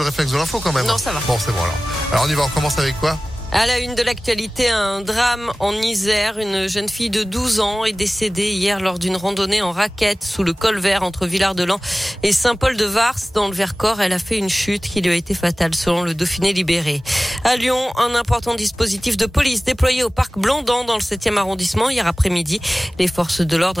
le réflexe de l'info quand même. Non, ça va. Bon, c'est bon alors. Alors on y va, on commence avec quoi? À la une de l'actualité, un drame en Isère. Une jeune fille de 12 ans est décédée hier lors d'une randonnée en raquette sous le col vert entre Villard-de-Lans et Saint-Paul-de-Vars dans le Vercors. Elle a fait une chute qui lui a été fatale selon le Dauphiné libéré. À Lyon, un important dispositif de police déployé au parc Blandan dans le 7e arrondissement hier après-midi. Les forces de l'ordre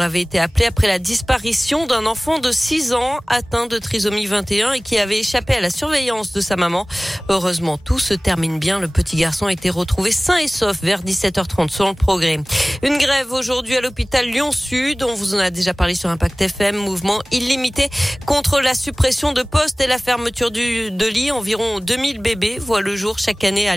avaient été appelées après la disparition d'un enfant de 6 ans atteint de trisomie 21 et qui avait échappé à la surveillance de sa maman. Heureusement, tout se termine bien. Le petit garçon a été retrouvé sain et sauf vers 17h30 selon le progrès. Une grève aujourd'hui à l'hôpital Lyon-Sud. On vous en a déjà parlé sur Impact FM. Mouvement illimité contre la suppression de postes et la fermeture du, de lits. Environ 2000 bébés voient le jour chaque année à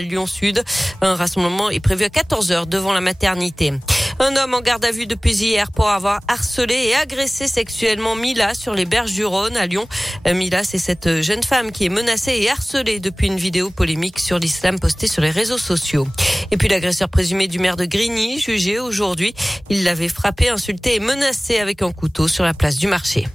Lyon-Sud. Un rassemblement est prévu à 14h devant la maternité. Un homme en garde à vue depuis hier pour avoir harcelé et agressé sexuellement Mila sur les berges du Rhône à Lyon. Euh, Mila, c'est cette jeune femme qui est menacée et harcelée depuis une vidéo polémique sur l'islam postée sur les réseaux sociaux. Et puis l'agresseur présumé du maire de Grigny, jugé aujourd'hui, il l'avait frappé, insulté et menacé avec un couteau sur la place du marché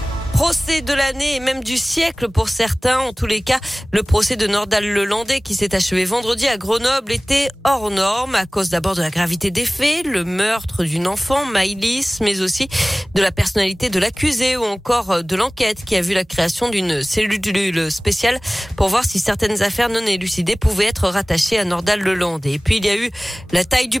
procès de l'année et même du siècle pour certains. En tous les cas, le procès de Nordal Lelandais qui s'est achevé vendredi à Grenoble était hors norme à cause d'abord de la gravité des faits, le meurtre d'une enfant, Maïlis, mais aussi de la personnalité de l'accusé ou encore de l'enquête qui a vu la création d'une cellule spéciale pour voir si certaines affaires non élucidées pouvaient être rattachées à Nordal Lelandais. Et puis il y a eu la taille du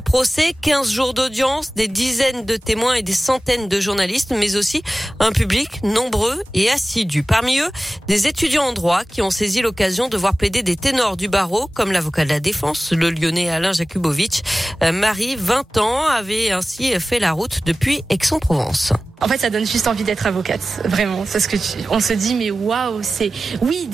procès, 15 jours d'audience, des dizaines de témoins et des centaines de journalistes, mais aussi un public nombreux et assidus. Parmi eux, des étudiants en droit qui ont saisi l'occasion de voir plaider des ténors du barreau, comme l'avocat de la défense, le lyonnais Alain Jakubowicz. Euh, Marie, 20 ans, avait ainsi fait la route depuis Aix-en-Provence. En fait, ça donne juste envie d'être avocate, vraiment. Parce que on se dit, mais waouh, c'est oui,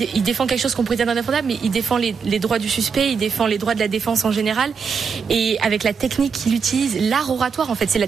il défend quelque chose qu'on dire indéfendable, mais il défend les, droits du suspect, il défend les droits de la défense en général, et avec la technique qu'il utilise, l'art oratoire, en fait, c'est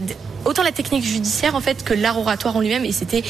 autant la technique judiciaire que l'art oratoire en lui-même. Et c'était,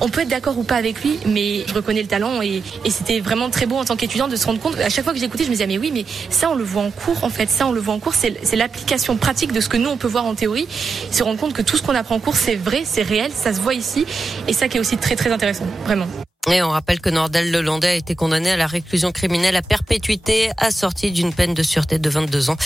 on peut être d'accord ou pas avec lui, mais je reconnais le talent et, et c'était vraiment très beau en tant qu'étudiant de se rendre compte. À chaque fois que j'écoutais, je me disais mais oui, mais ça on le voit en cours en fait, ça on le voit en cours, c'est l'application pratique de ce que nous on peut voir en théorie, se rendre compte que tout ce qu'on apprend en cours c'est vrai, c'est réel ça se voit ici. Et ça qui est aussi très très intéressant, vraiment. Et on rappelle que Nordal Lelandais a été condamné à la réclusion criminelle à perpétuité assortie d'une peine de sûreté de 22 ans.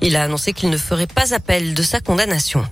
Il a annoncé qu'il ne ferait pas appel de sa condamnation.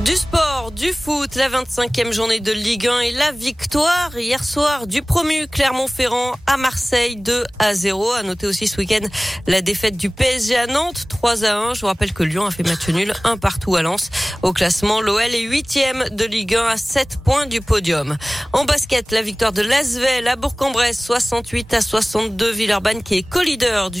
Du sport, du foot, la 25e journée de Ligue 1 et la victoire hier soir du promu Clermont-Ferrand à Marseille 2 à 0. À noter aussi ce week-end la défaite du PSG à Nantes 3 à 1. Je vous rappelle que Lyon a fait match nul un partout à Lens. Au classement, l'OL est 8e de Ligue 1 à 7 points du podium. En basket, la victoire de Lasvel à Bourg-en-Bresse 68 à 62. Villeurbanne qui est co-leader du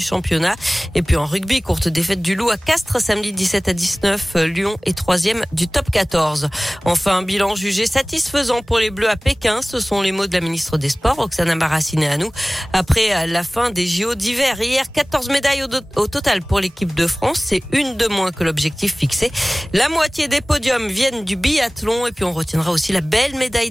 championnat. Et puis en rugby, courte défaite du Loup à Castres samedi 17 à 19. Lyon est troisième du top 14. Enfin, un bilan jugé satisfaisant pour les Bleus à Pékin. Ce sont les mots de la ministre des Sports, Oksana Maraciné à nous. Après la fin des JO d'hiver, hier, 14 médailles au, total pour l'équipe de France. C'est une de moins que l'objectif fixé. La moitié des podiums viennent du biathlon. Et puis on retiendra aussi la belle médaille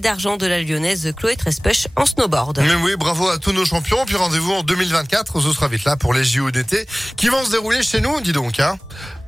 d'argent de la lyonnaise Chloé Trespech en snowboard. Oui, bravo à tous nos champions. Puis rendez-vous en 2024. Ce sera vite là pour les JO d'été qui vont se dérouler chez nous, dis donc. Hein.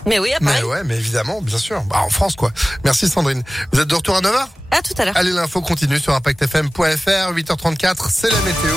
Mais oui, à Paris. Mais ouais, mais évidemment, bien sûr. Bah, en France, quoi. Merci Sandrine. Vous êtes de retour à 9h À tout à l'heure. Allez, l'info continue sur ImpactFM.fr. 8h34, c'est la météo.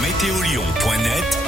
Météolion.net